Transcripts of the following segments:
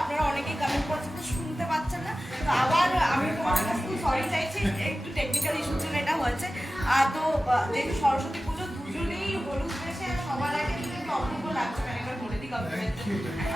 আপনারা অনেকেই কমেন্ট করছেন শুনতে পাচ্ছেন না। তো আবার আমি তোমাদের কাছে সরি চাইছি, একটু টেকনিক্যাল ইস্যুর জন্য এটা হয়েছে। আর তো যেহেতু সরস্বতী পুজো দুজনেই হলুদ আর সবার আগে কিন্তু একটু অপূর্ব লাগছে মানে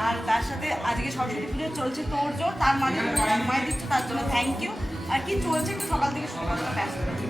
আর তার সাথে আজকে সরস্বতী পুজো চলছে তোর জোর, তার মাঝে মাই দিচ্ছে, তার জন্য থ্যাংক ইউ আর কি চলছে একটু সকাল থেকে শুরু করতে ব্যস্ত আছে।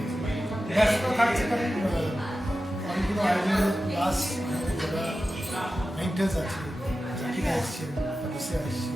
চাকরিরা আসছেন অফিসে আসছে।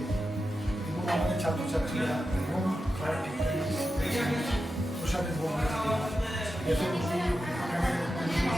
এবং আমাদের ছাত্রছাত্রীরা এবং আসছে।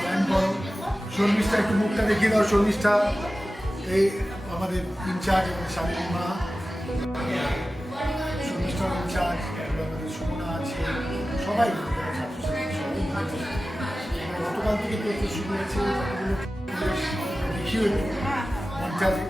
জয়েন শর্মিষ্ঠা একটু মুখটা দেখিয়ে দাও শর্মিষ্ঠা এই আমাদের ইনচার্জ এবং শালীন মা। শর্মিষ্ঠা ইনচার্জ আমাদের সুমনা আছে। সবাই। গতকাল থেকে প্রচুর শুরু হয়েছে দেখিও মঞ্চাজে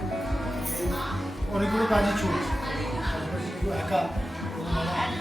অনেকগুলো কাজই চলছে। একা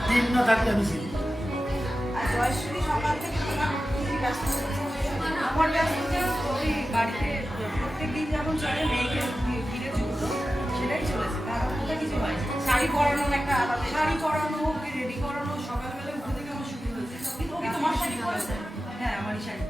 টিম না থাকলে আমি শিখি। আমার ওই বাড়িতে প্রত্যেক দিন যেমন চলে মেয়েকে ঘিরে যুক্ত সেটাই চলেছে। তার মধ্যে কিছু হয় শাড়ি পরানো একটা আলাদা শাড়ি পরানো ওকে রেডি করানো সকালবেলা উঠে থেকে আমার শুরু হয়েছে। তোমার শাড়ি পরেছে? হ্যাঁ আমারই শাড়ি।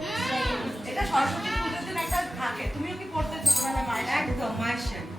এটা সরস্বতী পুজোর দিন একটা থাকে। তুমিও কি পড়তে ছোটবেলায় মায়ের একদম মায়ের শাড়ি।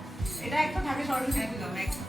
এটা একটা থাকে সরস্বতী একদম একদম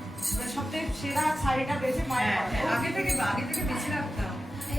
সব সেরা শাড়িটা বেশি মায়ের হ্যাঁ, আগে থেকে আগে থেকে বেছে রাখতাম।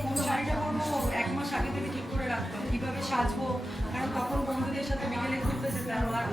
কোন শাড়িটা পরবো এক মাস আগে থেকে ঠিক করে রাখতাম কীভাবে সাজবো কারণ তখন বন্ধুদের সাথে বিকেলে ঘুরতে যেতাম আর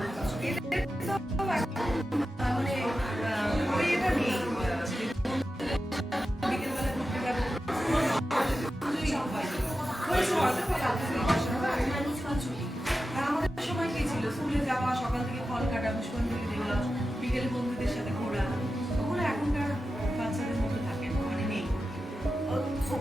মানে এটা নেই। বিকেলবেলা ঘুরতে যাব।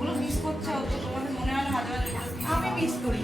ওগুলো মিস করছে তো তোমাদের মনে হয় না মাঝে মাঝে আমি মিস করি।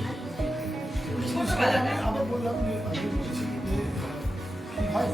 আবার বললাম হয়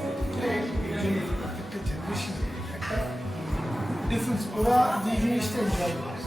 প্রত্যেকটা জেনারেশন একটা ডিফারেন্স ওরা যে জিনিসটা এনজয় করে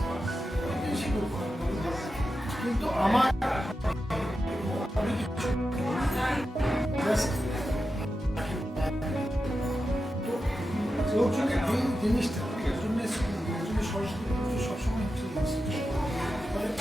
বেশি করে করে। কিন্তু আমার জিনিসটা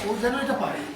ও যেন এটা পারে